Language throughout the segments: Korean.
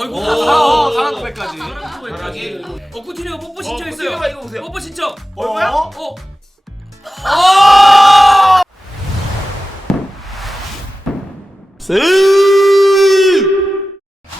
어이구. 오. 아, 사랑 고백까지. 사랑 고백까지. 어 쿠티뉴 뽀뽀 어, 신청했어요. 쿠티뉴가 이거 보세요. 뽀뽀 신청. 얼마야? 어.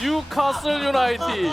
뉴카슬 유나이티.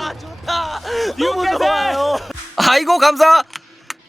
너무 좋아요. 아이고 감사.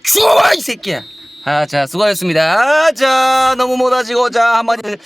좋아 이 새끼야. 아 자 수고하셨습니다. 아 자 너무 못하지고 자 한마디.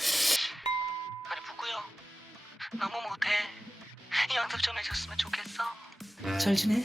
좀 해줬으면 좋겠어. 잘 지내?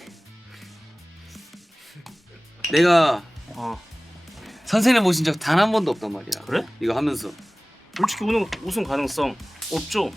내가 어. 선생님 모신 적 단 한 번도 없단 말이야. 그래? 이거 하면서. 솔직히 우승, 우승 가능성 없죠.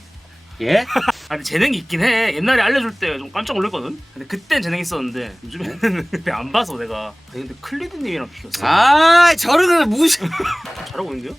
예? 아니 재능이 있긴 해. 옛날에 알려줄 때 좀 깜짝 놀랐거든. 근데 그땐 재능 있었는데 요즘에는 근데 안 봐서 내가. 아니, 근데 클리드님이랑 비겼어. 아 저를 그냥 무시. 잘하고 있는데요?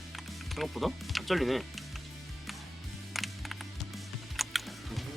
생각보다 안 잘리네.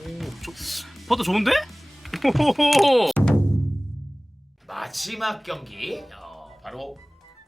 오, 저, 버터 좋은데? 호호호. 마지막 경기 어, 바로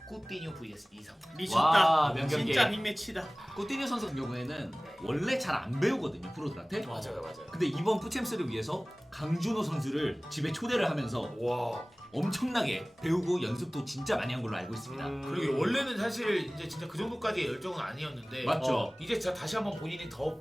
꾸티뉴 vs 이성. 와, 명경기. 진짜 빅매치다. 꾸티뉴 선수 같은 경우에는 원래 잘 안 배우거든요 프로들한테. 맞아요, 맞아요. 근데 이번 푸챔스를 위해서 강준호 선수를 집에 초대를 하면서 와. 엄청나게 배우고 연습도 진짜 많이 한 걸로 알고 있습니다. 그리고 원래는 사실 이제 진짜 그 정도까지의 열정은 아니었는데 맞죠? 어, 이제 진짜 다시 한번 본인이 더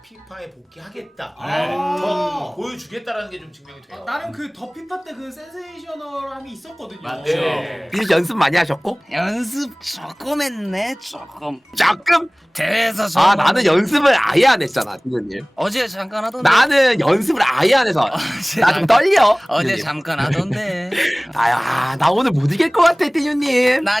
피파에 복귀하겠다. 아. 더 보여주겠다라는 게 좀 증명이 돼요. 아, 나름 그 더 피파 때 그 센세이셔널함이 있었거든요. 맞죠. 네. 일 연습 많이 하셨고? 연습 조금 했네 조금 조금? 대회에서 아 나는 연습을 아예 안 했잖아 디노님 어제 잠깐 하던데 나는 연습을 아예 안 해서 어제 나좀 떨려 어제 디노님. 잠깐 하던데 아야 나 오늘 못 이길 것 같아 디노님 나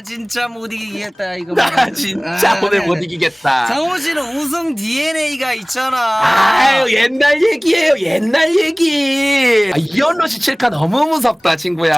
진짜 못 이기겠다 이거 나. 진짜 아, 오늘 그래, 못 그래. 이기겠다 상호 씨는 우승 DNA가 있잖아 아유 옛날 얘기예요 옛날 얘기 아, 이현로 씨 칠카 너무 무섭다 친구야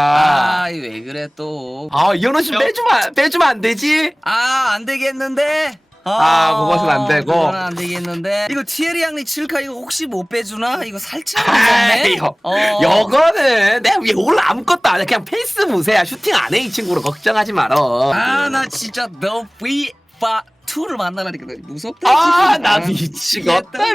아왜 그래 또 아 이현로 씨 빼주면 빼주면 안 되지 아, 안 되겠는데? 아, 그것은 안 되고. 그건 안 되겠는데. 이거 티에리 양리 칠카 이거 혹시 못 빼주나? 이거 살짝 무섭네. 요, 어. 요거는 내가 이걸 아무것도 안해 그냥 페이스 무세야 슈팅 안 해 이 친구로 걱정하지 말어 아, 나 진짜 너 V5 2를 만나라니까 나 무섭다. 아. 나 아, 미치겠다,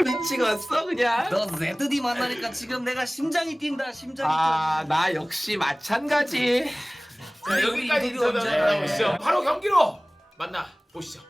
미치겠어, 그냥. 너 ZD 만나니까 지금 내가 심장이 뛴다. 심장이 아, 나 역시 마찬가지. 자, 여기까지 우리 인터뷰 언제- 나가보시죠. 바로 경기로 만나 보시죠.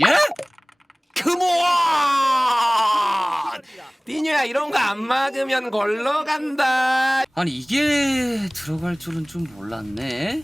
예? 그모! 디뉴야, 이런 거안 막으면 걸러 간다. 아니 이게 들어갈 줄은 좀 몰랐네.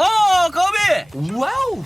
어, 거비. 와우!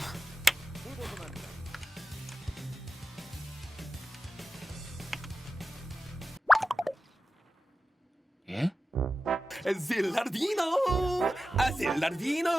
예? 질라르디노, 아, 질라르디노,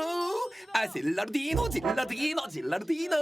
아, 질라르디노, 질라르디노, 질라르디노.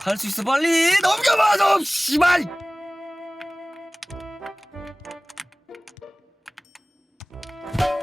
할 수 있어 빨리 넘겨봐 좀 씨발.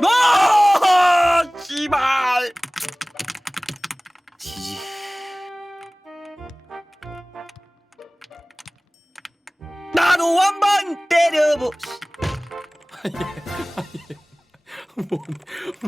아 씨발. 지지. 나도 한번 때려보. 뭔,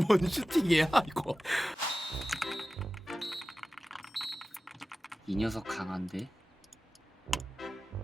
뭔 슈팅이야, 이거. 이 녀석 강한데.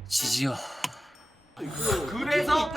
지지요. 그래서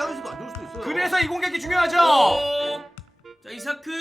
그래서 이 공격이 중요하죠. 어. 자 이사크.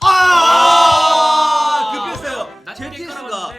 아! 급했어요. 나중에 제티스가.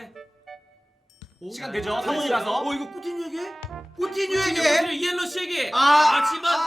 시간 되죠. 3분이라서. 어 이거 꾸티뉴에게? 꾸티뉴에게? 이엘로 씨에게. 아. 하지만 어,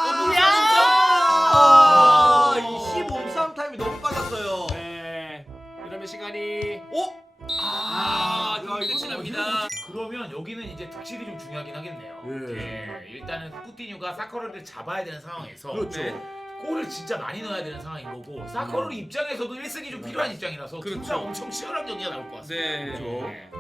아, 야. 이 몸싸움 타임이 너무 빨랐어요. 네. 그러면 시간이 어? 아, 이거 이거 끝납니다. 그러면 여기는 이제 득실이 좀 중요하긴 하겠네요. 예. 예, 일단은 꾸티뉴가 사커로를 잡아야 되는 상황에서 그렇죠. 네, 골을 진짜 많이 넣어야 되는 상황인 거고 사커로 입장에서도 1승이 좀 필요한 입장이라서 둘다 엄청 치열한 경기가 나올 것 같습니다. 네.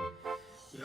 예.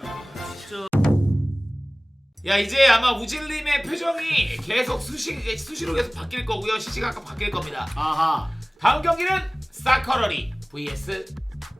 야 이제 아마 우질님의 표정이 계속 수시 수시로 계속 바뀔 거고요 시시각각 바뀔 겁니다. 아하. 다음 경기는 사커러리 vs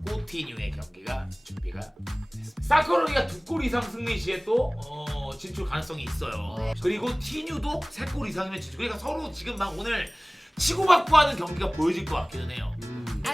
꾸티뉴의 경기가 준비가 됐습니다. 사커러리가 두 골 이상 승리 시에 또 어, 진출 가능성이 있어요. 그리고 티뉴도 세 골 이상이면 진출. 그러니까 서로 지금 막 오늘 치고받고하는 경기가 보여질 것 같기는 해요.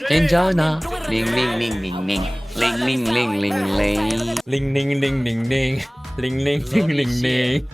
괜찮아 링링링링링 링링링링링 링링링링링 링링링링링.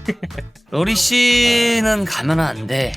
로리 씨는 가면 안 돼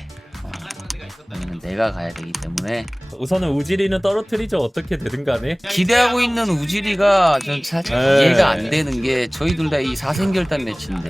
내가 가야 되기 때문에 우선은 우지리는 떨어뜨리죠. 어떻게 되든 간에. 기대하고 있는 우지리가 전 살짝 네. 이해가 안 되는 게 저희 둘 다 이 사생결단 매치인데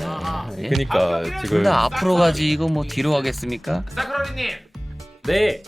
예? 그니까 둘 지금. 다 앞으로 가지 이거 뭐 뒤로 가겠습니까? 사크로리님 네.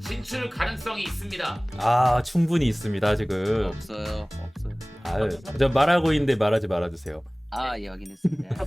진출 가능성이 있습니다. 아 충분히 있습니다 지금. 없어요 없어요 아유, 저 말하고 있는데 말하지 말아주세요. 아 예 확인했습니다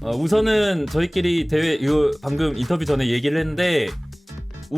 어, 우선은 저희끼리 대회 이거 방금 인터뷰 전에 얘기를 했는데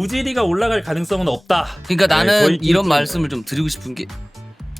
우지리가 올라갈 가능성은 없다. 그러니까 네, 나는 저희끼리 이런 좀- 말씀을 좀 드리고 싶은 게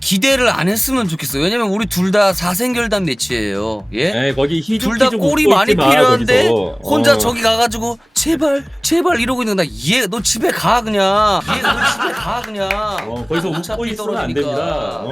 기대를 안 했으면 좋겠어요 왜냐면 우리 둘 다 사생결단 매치예요 예? 네, 거기 희죽 둘 다 희죽 골이 웃고 많이 있지 마, 필요한데 거기서. 혼자 어. 저기 가가지고 제발 제발 이러고 있는 나 얘 너 집에 가 그냥 얘 너 집에 가 그냥 어, 거기서 웃고 어차피 있으면 안. 됩니다. 어.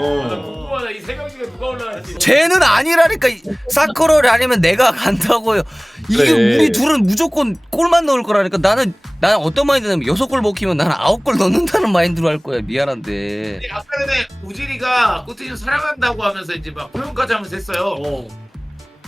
궁금하다 이 세 명 중에 누가 올라갈지. 쟤는 아니라니까 이- 사커럴 아니면 내가 간다고요 이게 그래. 우리 둘은 무조건 골만 넣을 거라니까 나는 나는 어떤 마인드냐면 여섯 골 먹히면 나는 아홉 골 넣는다는 마인드로 할 거야 미안한데 근데 아까 전에 우지리가 꾸티뉴 사랑한다고 하면서 이제 막 표현까지 하면서 했어요.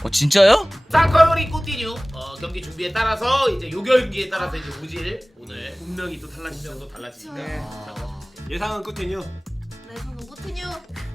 어 진짜요? 사커로리 꾸티뉴 어, 경기 준비에 따라서 이제 요 경기에 따라서 이제 우질 오늘 운명이 또 달라지면 또 달라지니까. 예상은 꾸티뉴. 네, 저는 우티뉴.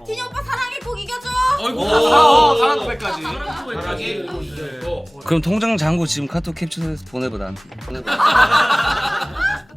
티뉴 오빠 사랑해 꼭 이겨줘. 어이구. 아, 사랑 고백까지. 사랑해 그리고 이겼고. 그럼 통장 잔고 지금 카톡 캡처해서 보내봐 나한테 보내봐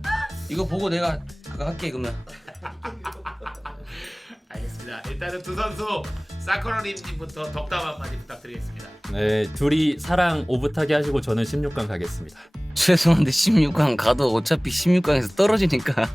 이거 보고 내가 그거 할게 그러면 알겠습니다. 일단은 두 선수 사커로리님부터 덕담 한마디 부탁드리겠습니다. 네, 둘이 사랑 오붓하게 하시고 저는 16강 가겠습니다. 죄송한데 16강 가도 어차피 16강에서 떨어지니까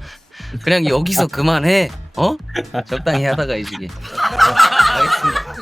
그냥 여기서 그만해 어? 적당히 하다가 이시게 알겠습니다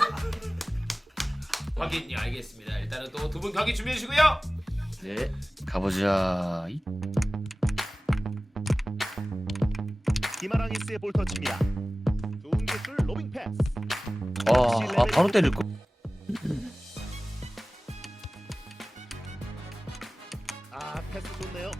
확인 예 알겠습니다. 일단은 또 두 분 경기 준비해 주시고요. 네 가보자 이- 기마랑이스의 볼 터치입니다. 좋은 기술 로빙 패스. 아, 아 바로 때릴 거 아 패스 좋네요.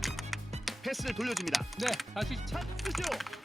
패스를 돌려줍니다. 네, 다시 찬스죠.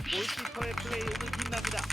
골키퍼의 플레이 오늘 빛납니다.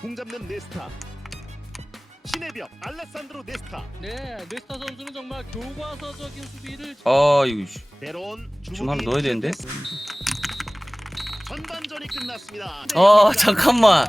공 잡는 네스타. 신의 벽 알레산드로 네스타. 네, 네스타 선수는 정말 교과서적인 수비를 아 이거 씨, 때론 좀 하나 넣어야 되는데 전반전이 끝났습니다. 아 잠깐만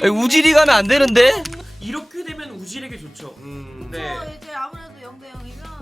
아니, 우질이 가면 안 되는데 이렇게 되면 우질에게 좋죠. 음. 네. 저 이제 아무래도 0대 0이면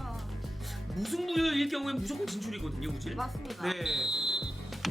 무승부일 경우엔 무조건 진출이거든요, 우질. 맞습니다. 네.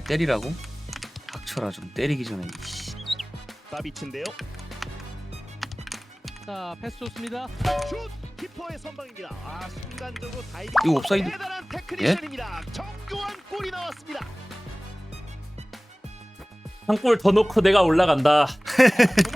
때리라고 닥쳐라 좀 때리기 전에 씨. 바비치인데요. 자, 패스 좋습니다. 슛 키퍼의 선방입니다. 아 순간적으로 다이빙. 이거 옵사이드? 대단한 테크니션입니다. 정교한 골이 나왔습니다. 한 골 더 넣고 내가 올라간다. 정말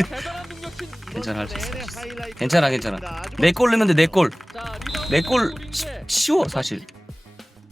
대단한 능력친. 괜찮아 할수 있어 내내 하이라이트 괜찮아 괜찮아 아주 내골 넣으면 돼내골 자, 리바운드 내골 골인데 쉬워 사실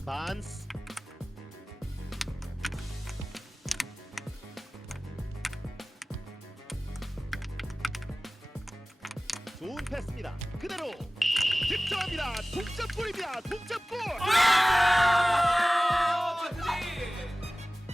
반스 좋은 패스입니다. 그대로 득점합니다. 동점골입니다. 동점골.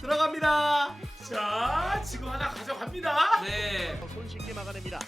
들어갑니다. 자 지금 하나 가져갑니다. 네. 손쉽게 막아냅니다.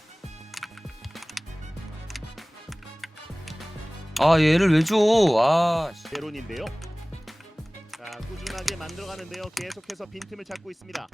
아 얘를 왜 줘아 베론인데요. 자 꾸준하게 만들어 가는데요. 계속해서 빈틈을 찾고 있습니다.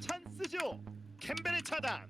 찬스죠. 캠벨의 차단.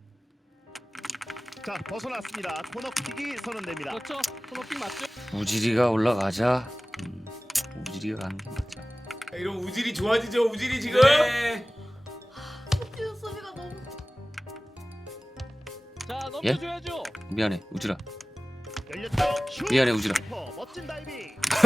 자 벗어났습니다. 코너킥이 선언됩니다. 그렇죠. 코너킥 맞죠? 우지리가 올라가자 음, 우지리가 가는 게 맞자 이런 우질이 좋아지죠. 우질이 지금. 네. 너무 자, 예? 넘겨줘야죠. 미안해 우지라! 미안해, 우지라. 키퍼, 멋진 다이빙. 아,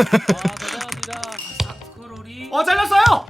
대단합니다. 사커롤이. 어 잘렸어요.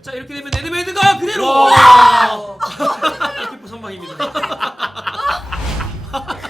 자, 이렇게 되면 네드메드가 그대로. 와. 선방입니다.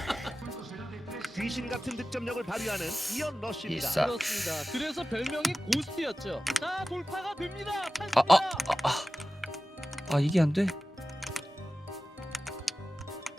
귀신 같은 득점력을 발휘하는 이언 러쉬입니다. 이싸. 그렇습니다. 그래서 별명이 고스트였죠. 자, 돌파가 됩니다. 아, 아. 아, 아, 아 이게 안 돼.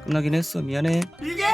끝나긴 했어. 미안해. 이게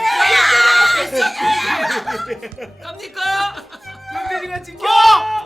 깝니까? 근데리가 찍혀. 아!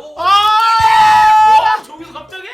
어, 저기서 갑자기?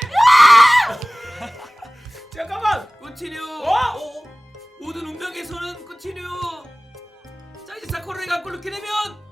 꾸티뉴. 어? 모든 운명에서는 꾸티뉴. 자 이제 사코르가 골 넣게 되면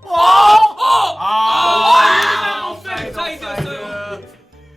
아, 아, 옵사이드였어요.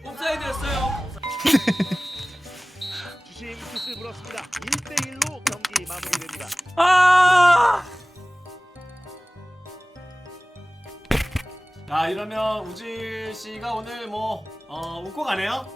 옵사이드였어요. 주심 키스 불었습니다. 1대1로 경기 마무리됩니다. 아! 아 이러면 우질 씨가 오늘 뭐 어, 웃고 가네요.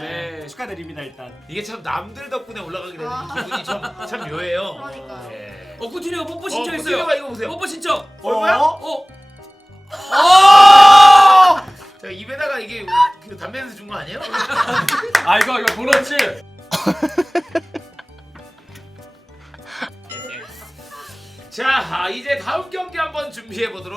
네, 축하드립니다 일단. 이게 참 남들 덕분에 올라가게 되는 아. 이 기분이 참, 참 묘해요. 그러니까요. 예. 어 꾸티뉴가 뽀뽀 어, 신청했어요. 꾸티뉴가 이거 보세요. 뽀뽀 신청. 얼마야? 어?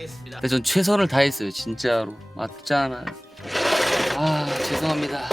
하겠습니다. 근데 전 최선을 다했어요 진짜로. 맞잖아. 아 죄송합니다.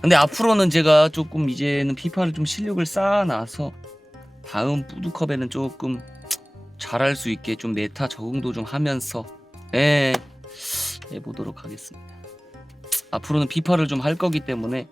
근데 앞으로는 제가 조금 이제는 피파를 좀 실력을 쌓아놔서 다음 푸드컵에는 조금 잘할 수 있게 좀 메타 적응도 좀 하면서 예 해보도록 하겠습니다. 앞으로는 피파를 좀 할 거기 때문에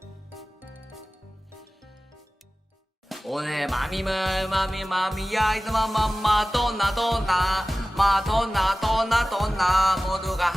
오늘 마미물 마미 마미야. 이스마 마마 도나 도나. 마도나 도나 도나. 모두가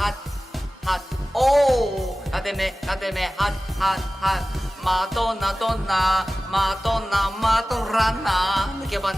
핫핫오! 나 때문에 나 때문에 핫핫핫. 마도나 도나. 마도나 마도라나. 느껴봐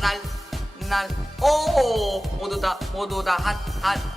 날날오! 모두 다 모두 다 핫핫